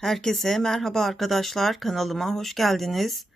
Herkese merhaba arkadaşlar kanalıma hoş geldiniz.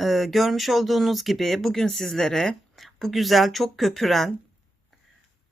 Ee, görmüş olduğunuz gibi bugün sizlere bu güzel çok köpüren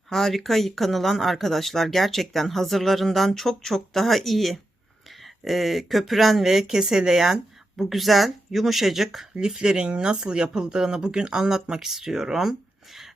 harika yıkanılan arkadaşlar gerçekten hazırlarından çok çok daha iyi e, köpüren ve keseleyen bu güzel yumuşacık liflerin nasıl yapıldığını bugün anlatmak istiyorum.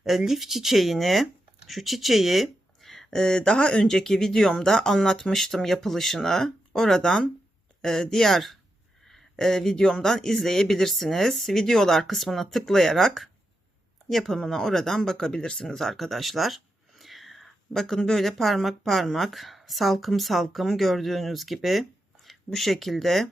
E, lif çiçeğini şu çiçeği e, daha önceki videomda anlatmıştım yapılışını. Oradan e, diğer e, videomdan izleyebilirsiniz. Videolar kısmına tıklayarak yapımına oradan bakabilirsiniz arkadaşlar. Bakın böyle parmak parmak salkım salkım gördüğünüz gibi bu şekilde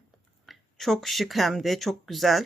çok şık hem de çok güzel.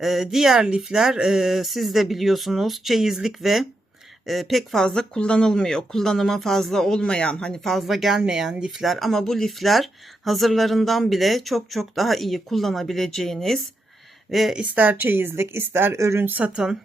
E, diğer lifler e, siz de biliyorsunuz çeyizlik ve e, pek fazla kullanılmıyor. Kullanıma fazla olmayan hani fazla gelmeyen lifler ama bu lifler hazırlarından bile çok çok daha iyi kullanabileceğiniz ve ister çeyizlik ister ürün satın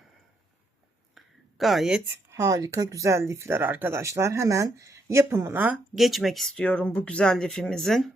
gayet harika güzel lifler arkadaşlar. Hemen yapımına geçmek istiyorum bu güzel lifimizin.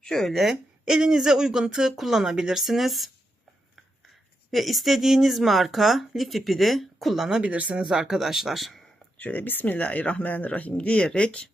Şöyle elinize uygun kullanabilirsiniz ve istediğiniz marka lif ipi de kullanabilirsiniz arkadaşlar. Şöyle Bismillahirrahmanirrahim diyerek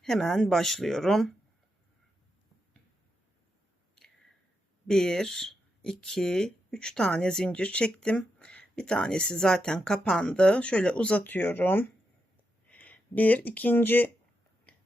hemen başlıyorum. 1 2 3 tane zincir çektim. Bir tanesi zaten kapandı. Şöyle uzatıyorum. Bir ikinci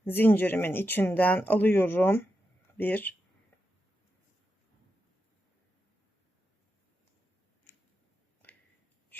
zincirimin içinden alıyorum. Bir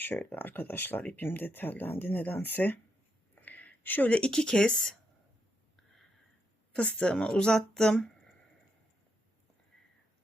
Şöyle arkadaşlar ipim de tellendi nedense. Şöyle iki kez fıstığımı uzattım.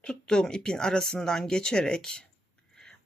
Tuttuğum ipin arasından geçerek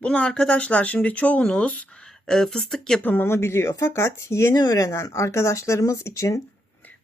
bunu arkadaşlar şimdi çoğunuz e, fıstık yapımını biliyor. Fakat yeni öğrenen arkadaşlarımız için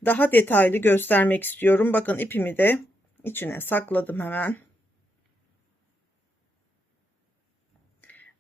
daha detaylı göstermek istiyorum. Bakın ipimi de içine sakladım hemen.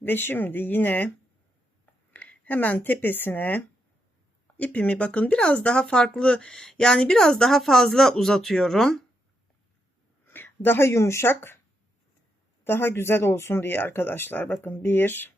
Ve şimdi yine hemen tepesine ipimi bakın biraz daha farklı yani biraz daha fazla uzatıyorum. Daha yumuşak daha güzel olsun diye arkadaşlar. Bakın bir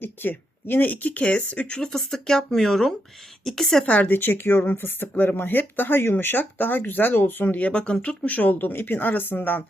iki. Yine iki kez üçlü fıstık yapmıyorum. İki seferde çekiyorum fıstıklarımı hep. Daha yumuşak daha güzel olsun diye. Bakın tutmuş olduğum ipin arasından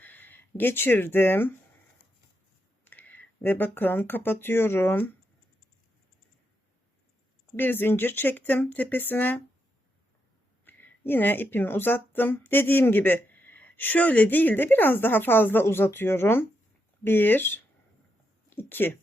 geçirdim ve bakın kapatıyorum. Bir zincir çektim tepesine. Yine ipimi uzattım. Dediğim gibi şöyle değil de biraz daha fazla uzatıyorum. 1 2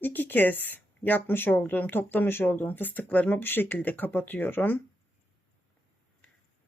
iki kez yapmış olduğum toplamış olduğum fıstıklarımı bu şekilde kapatıyorum.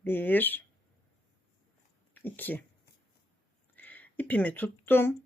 1 2 ipimi tuttum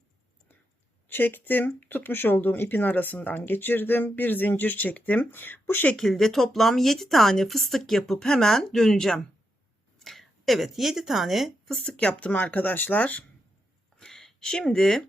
çektim. Tutmuş olduğum ipin arasından geçirdim. Bir zincir çektim. Bu şekilde toplam 7 tane fıstık yapıp hemen döneceğim. Evet 7 tane fıstık yaptım arkadaşlar. Şimdi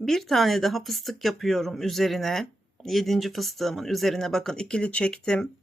bir tane daha fıstık yapıyorum üzerine. 7. fıstığımın üzerine bakın ikili çektim.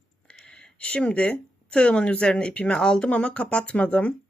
Şimdi tığımın üzerine ipimi aldım ama kapatmadım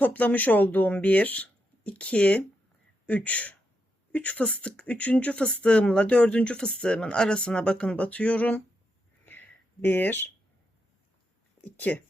toplamış olduğum bir 2 3 3 fıstık 3. fıstığımla 4. fıstığımın arasına bakın batıyorum. 1 2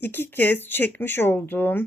2 kez çekmiş olduğum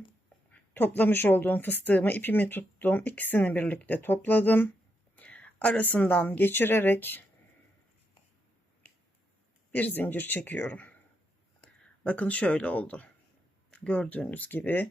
toplamış olduğum fıstığımı ipimi tuttum. İkisini birlikte topladım. Arasından geçirerek bir zincir çekiyorum. Bakın şöyle oldu gördüğünüz gibi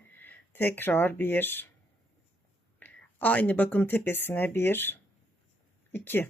tekrar bir aynı bakın tepesine bir iki.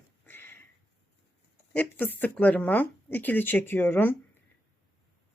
Hep fıstıklarımı ikili çekiyorum.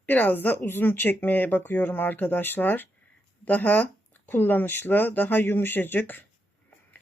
Biraz da uzun çekmeye bakıyorum arkadaşlar. Daha kullanışlı daha yumuşacık.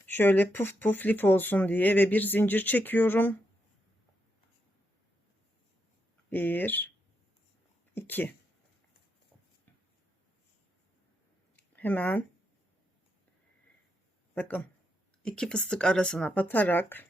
Şöyle puf puf lif olsun diye ve bir zincir çekiyorum. Bir iki hemen bakın iki fıstık arasına batarak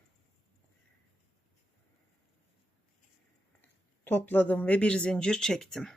topladım ve bir zincir çektim.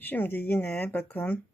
Şimdi yine bakın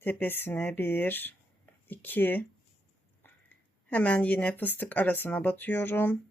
tepesine bir, iki, hemen yine fıstık arasına batıyorum.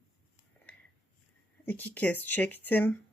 iki kez çektim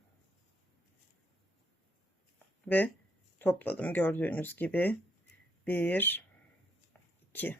ve topladım gördüğünüz gibi bir, iki.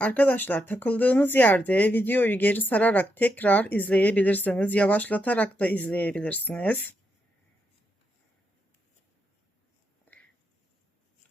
Arkadaşlar takıldığınız yerde videoyu geri sararak tekrar izleyebilirsiniz. Yavaşlatarak da izleyebilirsiniz.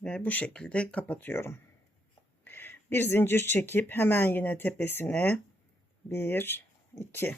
Ve bu şekilde kapatıyorum. Bir zincir çekip hemen yine tepesine 1 2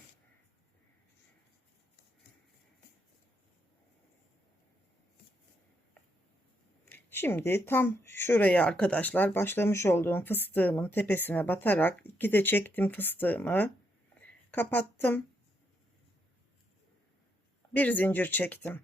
Şimdi tam şuraya arkadaşlar başlamış olduğum fıstığımın tepesine batarak iki de çektim fıstığımı kapattım. Bir zincir çektim.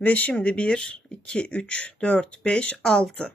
Ve şimdi 1 2 3 4 5 6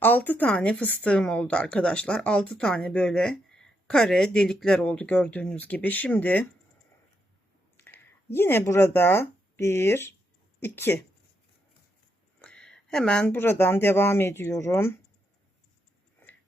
6 tane fıstığım oldu arkadaşlar. 6 tane böyle kare delikler oldu gördüğünüz gibi. Şimdi yine burada 1 2 Hemen buradan devam ediyorum.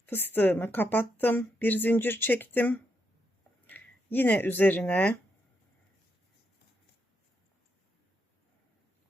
Fıstığımı kapattım. Bir zincir çektim. Yine üzerine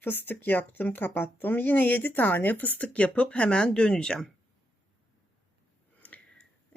fıstık yaptım, kapattım. Yine 7 tane fıstık yapıp hemen döneceğim.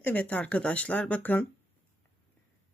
Evet arkadaşlar bakın.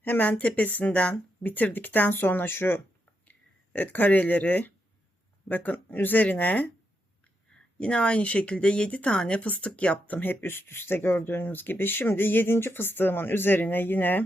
Hemen tepesinden bitirdikten sonra şu e, kareleri bakın üzerine Yine aynı şekilde 7 tane fıstık yaptım. Hep üst üste gördüğünüz gibi. Şimdi 7. fıstığımın üzerine yine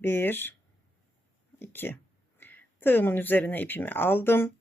1 2 tığımın üzerine ipimi aldım.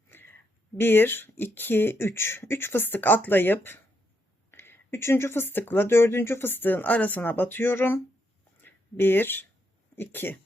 1 2 3 3 fıstık atlayıp 3. fıstıkla 4. fıstığın arasına batıyorum. 1 2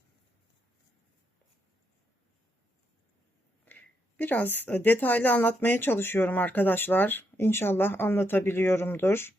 Biraz e, detaylı anlatmaya çalışıyorum arkadaşlar. İnşallah anlatabiliyorumdur.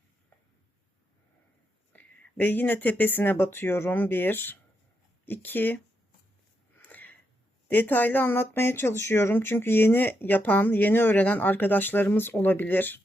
Ve yine tepesine batıyorum. 1 2 Detaylı anlatmaya çalışıyorum. Çünkü yeni yapan, yeni öğrenen arkadaşlarımız olabilir.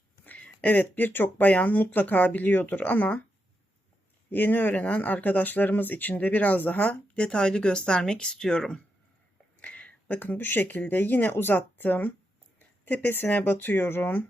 Evet, birçok bayan mutlaka biliyordur ama yeni öğrenen arkadaşlarımız için de biraz daha detaylı göstermek istiyorum. Bakın bu şekilde yine uzattım. Tepesine batıyorum.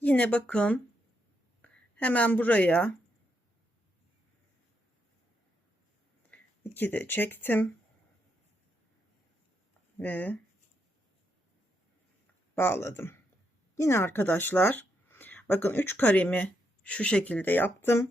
Yine bakın hemen buraya iki de çektim ve bağladım. Yine arkadaşlar bakın 3 karemi şu şekilde yaptım.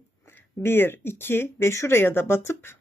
1 2 ve şuraya da batıp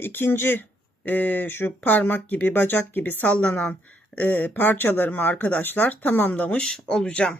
ikinci e, şu parmak gibi bacak gibi sallanan e, parçalarımı arkadaşlar tamamlamış olacağım.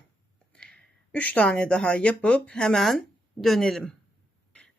3 tane daha yapıp hemen dönelim.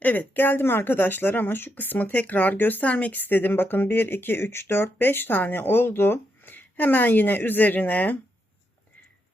Evet geldim arkadaşlar ama şu kısmı tekrar göstermek istedim. Bakın 1 2 3 4 5 tane oldu. Hemen yine üzerine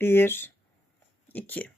1 2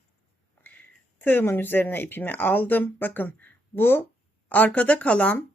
tığımın üzerine ipimi aldım. Bakın bu arkada kalan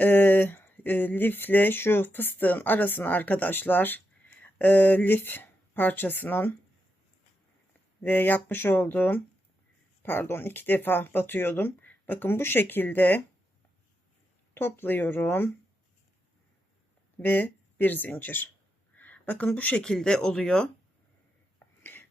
e, e, lifle şu fıstığın arasına arkadaşlar e, lif parçasının ve yapmış olduğum pardon iki defa batıyordum. Bakın bu şekilde topluyorum ve bir zincir. Bakın bu şekilde oluyor.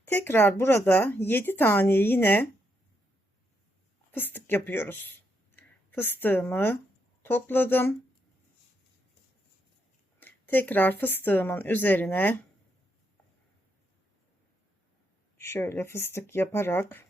Tekrar burada 7 tane yine fıstık yapıyoruz. Fıstığımı topladım. Tekrar fıstığımın üzerine şöyle fıstık yaparak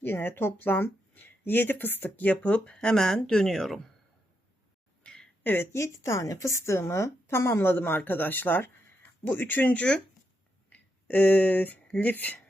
yine toplam 7 fıstık yapıp hemen dönüyorum. Evet 7 tane fıstığımı tamamladım arkadaşlar. Bu üçüncü e, lif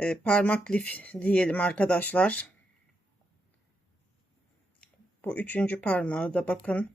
e, parmak lif diyelim arkadaşlar. Bu üçüncü parmağı da bakın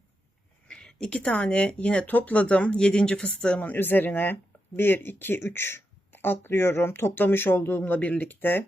2 tane yine topladım 7. fıstığımın üzerine 1 2 3 atlıyorum toplamış olduğumla birlikte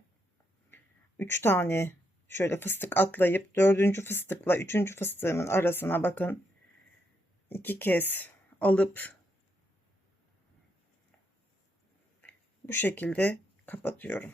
3 tane şöyle fıstık atlayıp 4. fıstıkla 3. fıstığımın arasına bakın iki kez alıp bu şekilde kapatıyorum.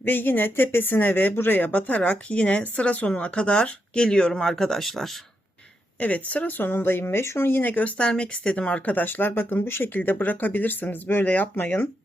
Ve yine tepesine ve buraya batarak yine sıra sonuna kadar geliyorum arkadaşlar. Evet sıra sonundayım ve şunu yine göstermek istedim arkadaşlar. Bakın bu şekilde bırakabilirsiniz. Böyle yapmayın.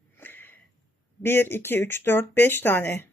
1, 2, 3, 4, 5 tane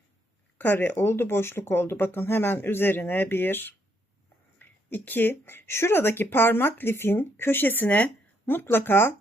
kare oldu. Boşluk oldu. Bakın hemen üzerine 1, 2. Şuradaki parmak lifin köşesine mutlaka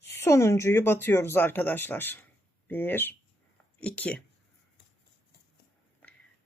sonuncuyu batıyoruz arkadaşlar. 1, 2.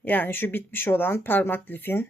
Yani şu bitmiş olan parmak lifin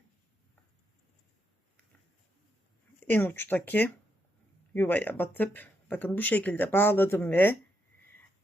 en uçtaki yuvaya batıp bakın bu şekilde bağladım ve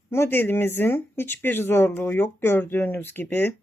modelimizin hiçbir zorluğu yok. Gördüğünüz gibi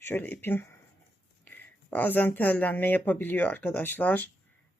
şöyle ipim bazen tellenme yapabiliyor arkadaşlar.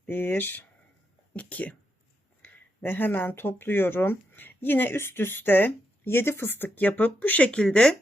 1 2 ve hemen topluyorum. Yine üst üste 7 fıstık yapıp bu şekilde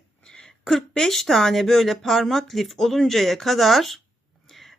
45 tane böyle parmak lif oluncaya kadar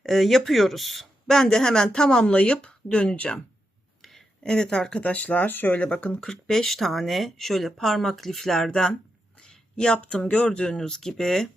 e, yapıyoruz. Ben de hemen tamamlayıp döneceğim. Evet arkadaşlar şöyle bakın 45 tane şöyle parmak liflerden yaptım gördüğünüz gibi.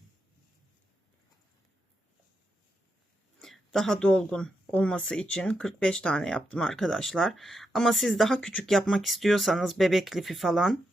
Daha dolgun olması için 45 tane yaptım arkadaşlar. Ama siz daha küçük yapmak istiyorsanız bebek lifi falan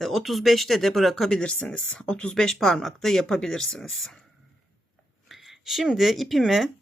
35'te de bırakabilirsiniz. 35 parmakta yapabilirsiniz. Şimdi ipimi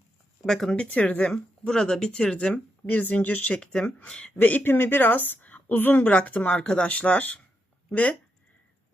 bakın bitirdim. Burada bitirdim. Bir zincir çektim ve ipimi biraz uzun bıraktım arkadaşlar ve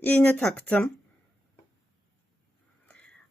iğne taktım.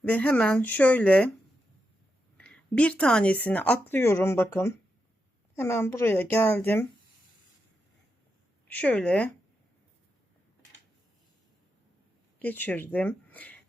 Ve hemen şöyle bir tanesini atlıyorum bakın. Hemen buraya geldim. Şöyle geçirdim.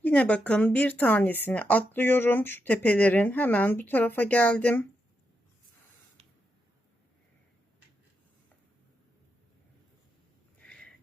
Yine bakın bir tanesini atlıyorum. Şu tepelerin hemen bu tarafa geldim.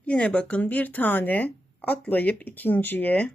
Yine bakın bir tane atlayıp ikinciye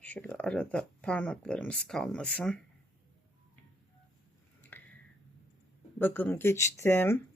şöyle arada parmaklarımız kalmasın. Bakın geçtim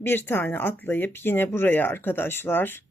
bir tane atlayıp yine buraya arkadaşlar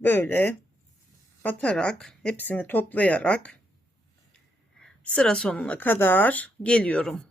böyle batarak hepsini toplayarak sıra sonuna kadar geliyorum.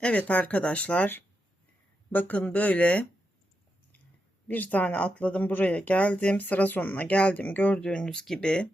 Evet arkadaşlar bakın böyle bir tane atladım buraya geldim sıra sonuna geldim gördüğünüz gibi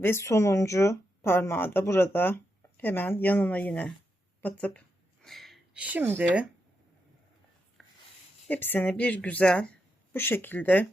ve sonuncu parmağı da burada hemen yanına yine batıp şimdi hepsini bir güzel bu şekilde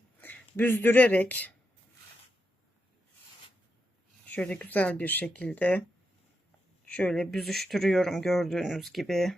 büzdürerek şöyle güzel bir şekilde şöyle büzüştürüyorum gördüğünüz gibi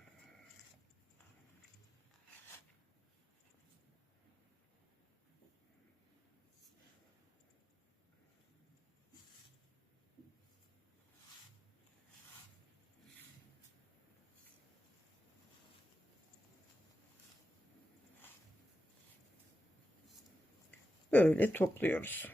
böyle topluyoruz.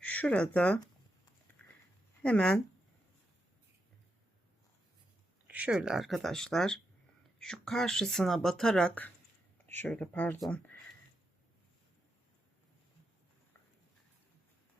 Şurada hemen şöyle arkadaşlar şu karşısına batarak şöyle pardon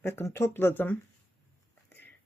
bakın topladım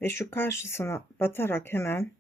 ve şu karşısına batarak hemen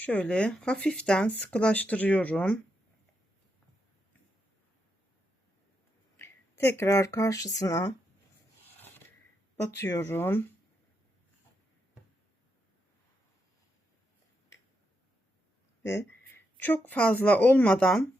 şöyle hafiften sıkılaştırıyorum. Tekrar karşısına batıyorum. Ve çok fazla olmadan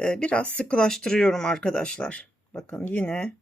e, biraz sıkılaştırıyorum arkadaşlar. Bakın yine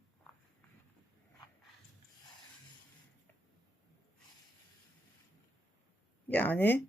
yani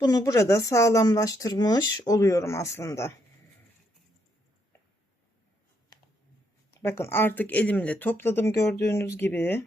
Bunu burada sağlamlaştırmış oluyorum aslında. Bakın artık elimle topladım gördüğünüz gibi.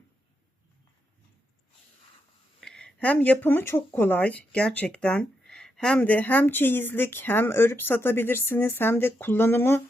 Hem yapımı çok kolay gerçekten. Hem de hem çeyizlik hem örüp satabilirsiniz hem de kullanımı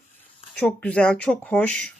çok güzel, çok hoş.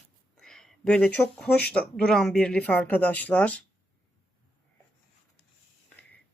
Böyle çok hoş da duran bir lif arkadaşlar.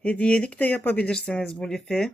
Hediyelik de yapabilirsiniz bu lifi.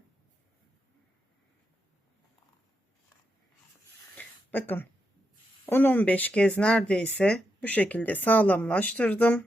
Bakın 10-15 kez neredeyse bu şekilde sağlamlaştırdım.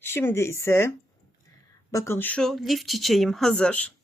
Şimdi ise bakın şu lif çiçeğim hazır.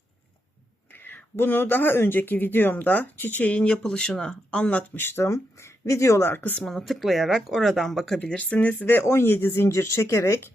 Bunu daha önceki videomda çiçeğin yapılışını anlatmıştım. Videolar kısmını tıklayarak oradan bakabilirsiniz ve 17 zincir çekerek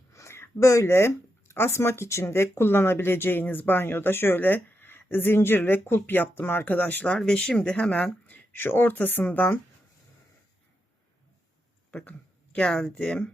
böyle asmak için de kullanabileceğiniz banyoda şöyle zincirle kulp yaptım arkadaşlar. Ve şimdi hemen şu ortasından bakın geldim.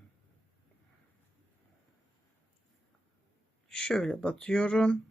Şöyle batıyorum.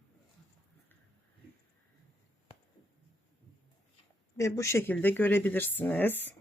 Ve bu şekilde görebilirsiniz.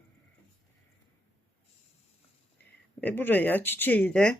Ve buraya çiçeği de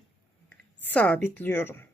sabitliyorum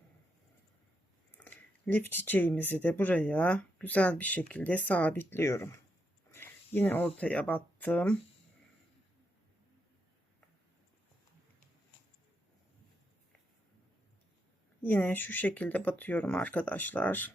lif çiçeğimizi de buraya güzel bir şekilde sabitliyorum. Yine ortaya battım. Yine şu şekilde batıyorum arkadaşlar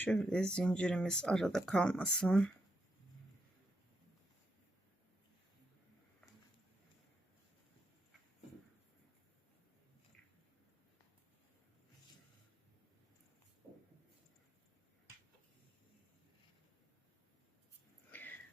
şöyle zincirimiz arada kalmasın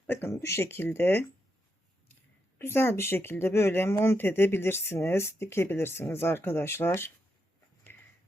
Bakın bu şekilde güzel bir şekilde böyle monte edebilirsiniz, dikebilirsiniz arkadaşlar.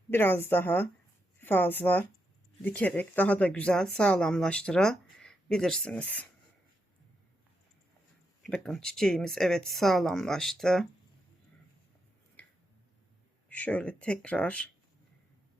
Biraz daha fazla dikerek daha da güzel sağlamlaştırabilirsiniz. Bakın çiçeğimiz evet sağlamlaştı. Şöyle tekrar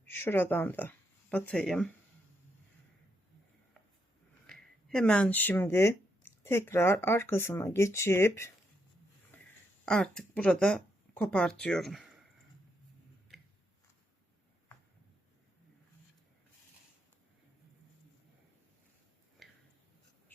şuradan da batayım. Hemen şimdi tekrar arkasına geçip artık burada kopartıyorum.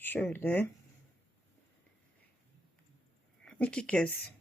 Şöyle iki kez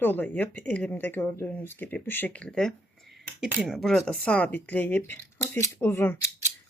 dolayıp elimde gördüğünüz gibi bu şekilde ipimi burada sabitleyip hafif uzun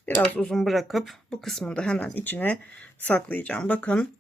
biraz uzun bırakıp bu kısmını da hemen içine saklayacağım. Bakın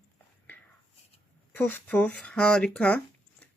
puf puf harika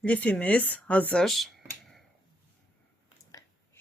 lifimiz hazır.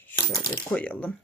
Şöyle koyalım.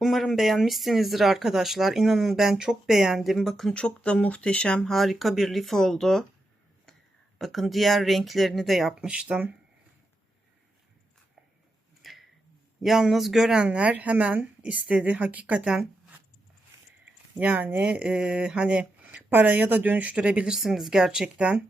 Umarım beğenmişsinizdir arkadaşlar. İnanın ben çok beğendim. Bakın çok da muhteşem harika bir lif oldu. Bakın diğer renklerini de yapmıştım. Yalnız görenler hemen istedi hakikaten. Yani e, hani paraya da dönüştürebilirsiniz gerçekten.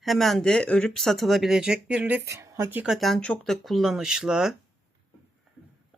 Hemen de örüp satılabilecek bir lif. Hakikaten çok da kullanışlı.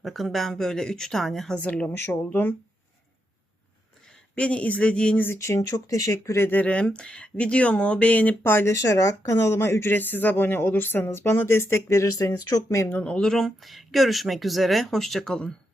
Bakın ben böyle 3 tane hazırlamış oldum. Beni izlediğiniz için çok teşekkür ederim. Videomu beğenip paylaşarak kanalıma ücretsiz abone olursanız, bana destek verirseniz çok memnun olurum. Görüşmek üzere, hoşçakalın.